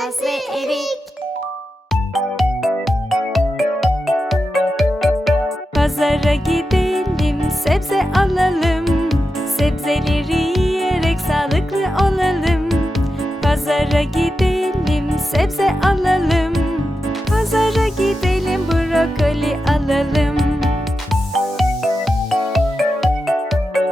kiraz ve erik. Pazara gidelim, sebze alalım. Sebzeleri yiyerek sağlıklı olalım. Pazara gidelim, sebze alalım. Pazara gidelim, brokoli alalım.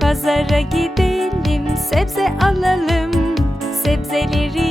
Pazara gidelim, sebze alalım. Sebzeleri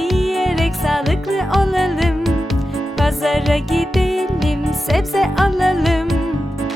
sebze alalım.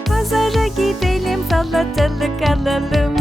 Pazara gidelim, salatalık alalım.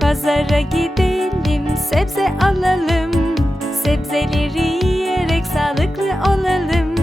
Pazara gidelim, sebze alalım. Sebzeleri yiyerek sağlıklı olalım.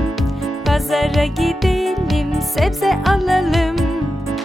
Pazara gidelim, sebze alalım.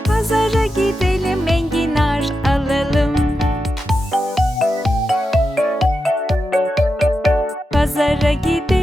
Pazara gidelim, enginar alalım. Pazara gidelim,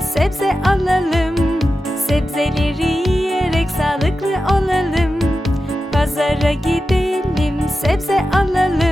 sebze alalım. Sebzeleri yiyerek sağlıklı olalım. Pazara gidelim, sebze alalım.